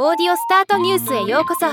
オーディオスタートニュースへようこそ。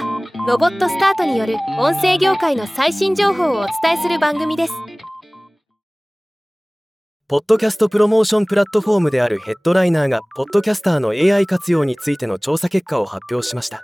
ロボットスタートによる音声業界の最新情報をお伝えする番組です。ポッドキャストプロモーションプラットフォームであるヘッドライナーがポッドキャスターの AI 活用についての調査結果を発表しました。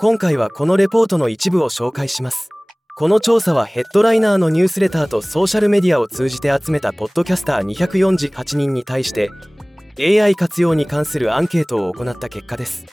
今回はこのレポートの一部を紹介します。この調査はヘッドライナーのニュースレターとソーシャルメディアを通じて集めたポッドキャスター248人に対して AI 活用に関するアンケートを行った結果です。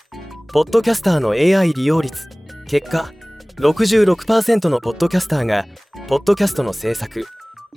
ポッドキャスターの AI 利用率。結果66%のポッドキャスターがポッドキャストの制作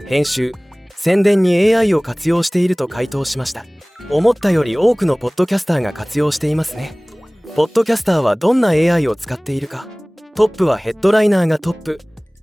編集宣伝に AI を活用していると回答しました。思ったより多くのポッドキャスターが活用していますね。ポッドキャスターはどんな AI を使っているか。トップはヘッドライナーがトップ。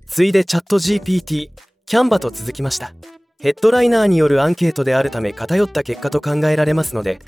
次いでチャット GPT キャンバと続きました。ヘッドライナーによるアンケートであるため偏った結果と考えられますので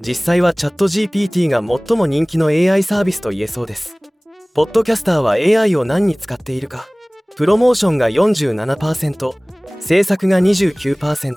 実際はチャット GPT が最も人気の AI サービスと言えそうです。ポッドキャスターは AI を何に使っているか。プロモーションが47%制作が29%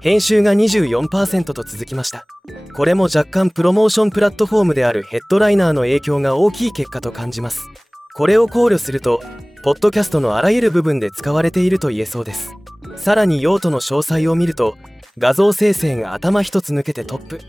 編集が24%と続きました。これも若干プロモーションプラットフォームであるヘッドライナーの影響が大きい結果と感じます。これを考慮するとポッドキャストのあらゆる部分で使われていると言えそうです。さらに用途の詳細を見ると画像生成が頭一つ抜けてトップ。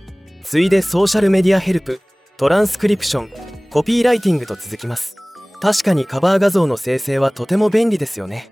次いでソーシャルメディアヘルプトランスクリプションコピーライティングと続きます。確かにカバー画像の生成はとても便利ですよね。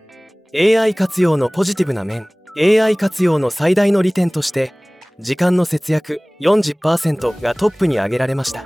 AI 活用のポジティブな面 AI 活用の最大の利点として時間の節約40%がトップに挙げられました。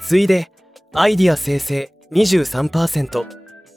次いでアイディア生成23%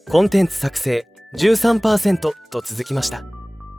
コンテンツ作成13%と続きました。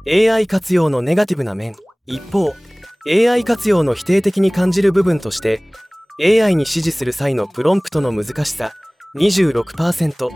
AI 活用のネガティブな面一方 AI 活用の否定的に感じる部分として AI に指示する際のプロンプトの難しさ26%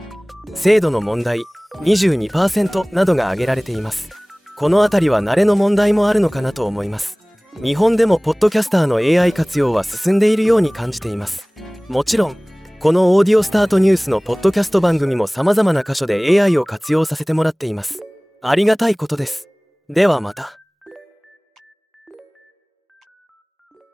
精度の問題22%などが挙げられています。この辺りは慣れの問題もあるのかなと思います。日本でもポッドキャスターの AI 活用は進んでいるように感じています。もちろんこのオーディオスタートニュースのポッドキャスト番組も様々な箇所で AI を活用させてもらっています。ありがたいことです。ではまた。